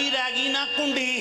हुई रहेगी ना कुंडी।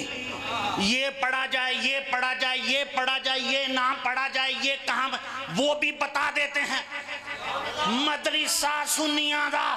ये पढ़ा जाए, ये पढ़ा जाए, ये पढ़ा जाए, ये नाम पढ़ा जाए, ये कहाँ वो भी बता देते हैं। मदरसा सुनिया दा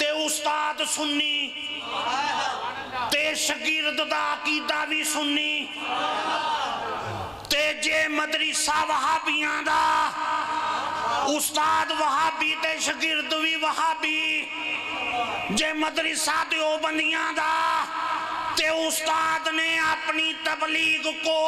ते उस्ताद सुन्नी, ते शकीरद दा अकीदा भी सुन्नी, ते जे मदरसा वहाबियाँ दा उस्ताद वहाबी ते शगिर्द भी वहाबी जे मदरसा देवबंदियाँ दा, ते उस्ताद ने अपनी तबलीग को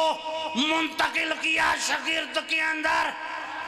मुंतकिल किया शगिर्द के अंदर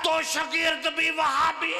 तो शगिर्द भी वहाबी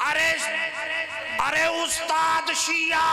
अरे अरे उस्ताद शिया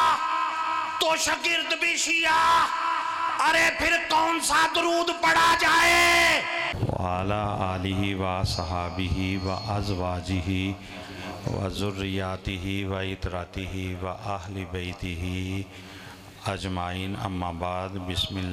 तो शगिर्द भी शिया। अरे फिर कौन सा दरूद पढ़ा जाए? वाला आलिही व सहाबी व अजवाजी व ज़ुर्रियाती व इतराती व आहल बैती अजमाइन अम्माबाद बिसमीम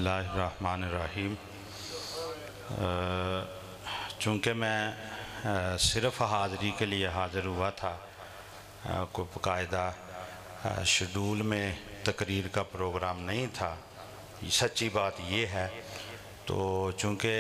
चूँकि मैं सिर्फ़ हाज़री के लिए हाज़िर हुआ था कोई बाकायदा अ, में तकरीर का प्रोग्राम नहीं था सच्ची बात ये है तो चूँकि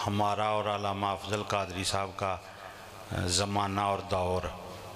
हमारा और अलामा अफजल कादरी साहब का ज़माना और दौर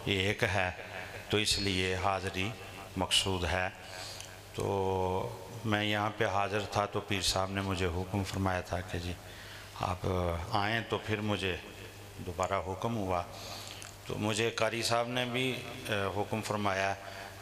एक है तो इसलिए हाज़री मकसूद है। तो मैं यहाँ पे हाज़िर था तो पीर साहब ने मुझे हुक्म फरमाया था कि जी आप आएँ तो फिर मुझे दोबारा हुक्म हुआ। तो मुझे कारी साहब ने भी हुक्म फरमाया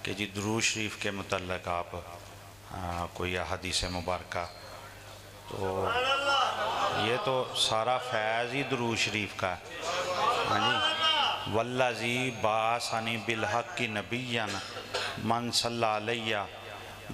कि जी दरूज शरीफ के मतलब आप अ, कोई हदीस मुबारक। तो तो सारा फैज़ ही दरूज शरीफ का है। जी वल्लाजी बासानी बिलहक की नबीन मन सल्ला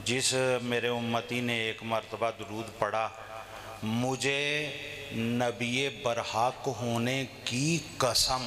जिस मेरे उम्मती ने एक मरतबा दरूद पढ़ा, मुझे नबी बरहक होने की कसम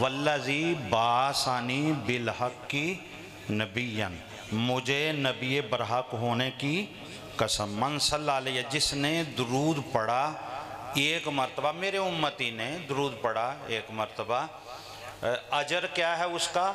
वल्लाजी बासानी बिलहक की नबीन मुझे नबी बरहक होने की कसम, मन सल्ला जिसने दरूद पढ़ा, एक मरतबा, मेरे उम्मती ने दरूद पढ़ा, एक मरतबा अजर क्या है उसका?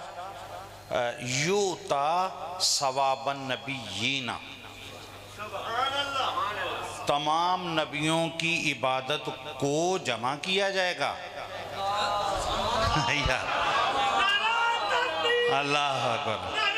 यूता सवाबन नबीना तमाम नबियों की इबादत को जमा किया जाएगा। अल्लाह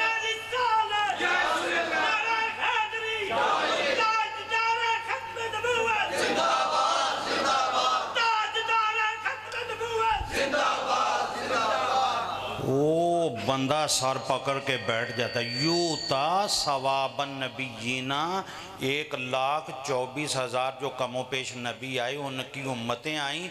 वो बंदा सर पकड़ के बैठ जाता यूता सवाबन नबी जीना, एक लाख चौबीस हज़ार जो कमो पेश नबी आए, उनकी उम्मतें आई,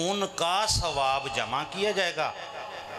उनका सवाब जमा किया जाएगा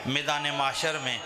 मैदान माशर में।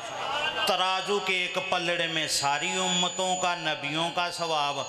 तराजू के एक पलड़े में सारी उम्मतों का, नबियों का सवाब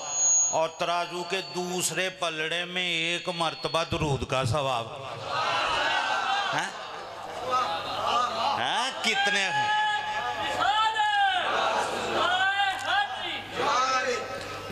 और तराजू के दूसरे पलड़े में एक मरतबा दरूद का सवाब हैं हैं कितने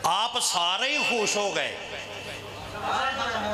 आप सारे ही खुश हो गए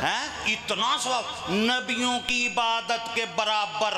हैं इतना स्वाब नबियों की इबादत के बराबर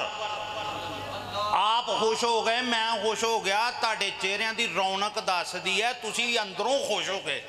आप खुश हो गए मैं खुश हो गया ਤੁਹਾਡੇ ਚਿਹਰਿਆਂ ਦੀ ਰੌਣਕ ਦੱਸਦੀ ਹੈ ਤੁਸੀਂ ਅੰਦਰੋਂ ਖੁਸ਼ ਹੋ ਗਏ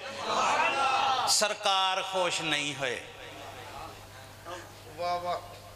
ਸਰਕਾਰ ਖੁਸ਼ ਨਹੀਂ ਹੋਏ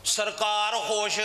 सरकार खुश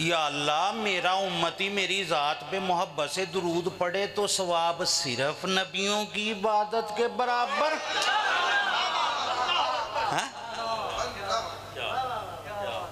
या अल्लाह, मेरा उम्मती, मेरी ज़ात पे मोहब्बत से दरूद पड़े तो सवाब सिर्फ़ नबियों की इबादत के बराबर।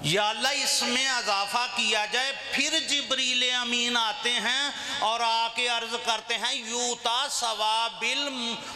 या अल्लाह, इसमें अजाफा किया जाए। फिर जिब्रील अमीन आते हैं और आके अर्ज़ करते हैं, यूता सवाबिल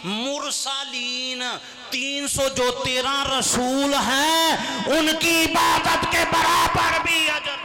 मुरसालीन। तीन सौ जो तेरह रसूल हैं, उनकी इबादत के बराबर भी अजर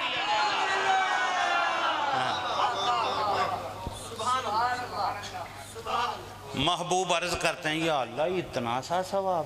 महबूब अर्ज़ करते हैं, या अल्लाह, इतना सा सवाब।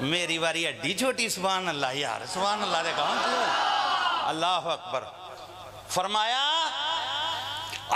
मेरी बारी हड्डी छोटी सुबहान अल्लाह यार सुबहान अल्लाह दे कौन अल्लाह अकबर। फरमाया,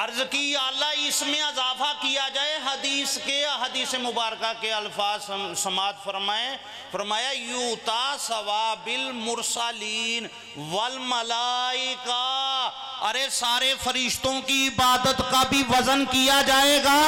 अर्ज़ की अल्लाह इसमें अजाफा किया जाए, हदीस के, हदीस मुबारक के अल्फाज सम- समात फरमाए। फरमाया, यूता सवाबिल मुरसलीन वल मलाइका। अरे, सारे फरिश्तों की इबादत का भी वज़न किया जाएगा,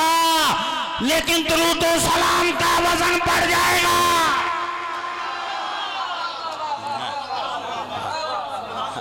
लेकिन दरूद सलाम का वज़न बढ़ जाएगा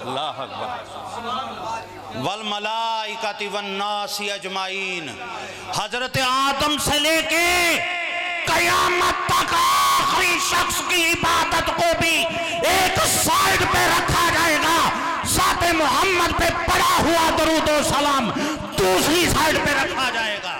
अल्लाह अकबर वल मलाइकति वन्नासी अजमाइन। हज़रत आदम से लेके कयामत तक आखिरी शख्स की इबादत को भी एक साइड पे रखा जाएगा। साथ मोहम्मद पे पड़ा हुआ दरूद सलाम दूसरी साइड पे रखा जाएगा।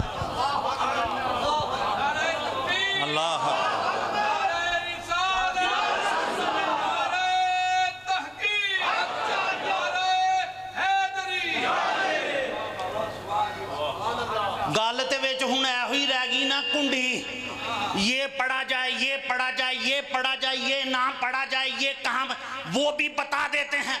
पढ़ा जाए, ये नाम पढ़ा जाए, ये कहाँ वो भी बता देते हैं।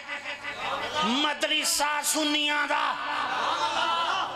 मदरसा सुनिया दा,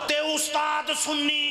ते उस्ताद सुन्नी,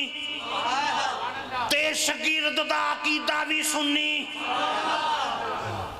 ते शकीरद दा अकीदा भी सुन्नी,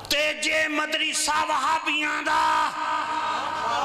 ते जे मदरसा वहाबियाँ दा,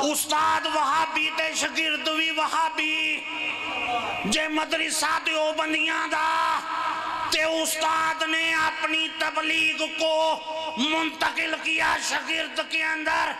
उस्ताद वहाबी ते शकीरद भी वहाबी, जे मदरसा दा ते उस्ताद ने अपनी तबलीग को मुंतकिल किया शगिर्द के अंदर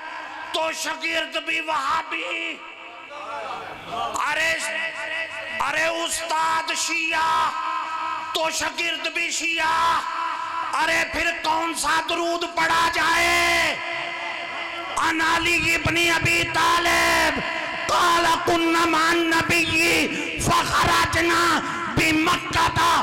तो शगिर्द भी वहाबी। अरे अरे उस्ताद शिया तो शगिर्द भी शिया। अरे फिर कौन सा दरूद पढ़ा जाए? अनाली इब्ने अबी तालिब, काला कुन्ना मान नबी की फखराजना बिमक्का फ़ी बादी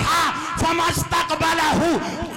नवाहिहा फमस्तकबलहु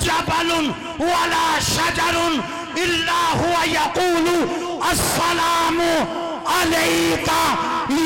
जबलुन वला शजरुन इल्ला हुवा यकूलु अस्सलामु अलैका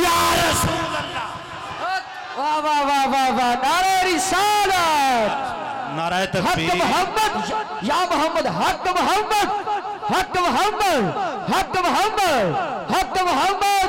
या रसूल अल्लाह वाह वाह वाह वाह वाह नारे रिसालत नाराय हक तकबीर मोहम्मद या मोहम्मद हक मोहम्मद हक मोहम्मद हक मोहम्मद हक मोहम्मद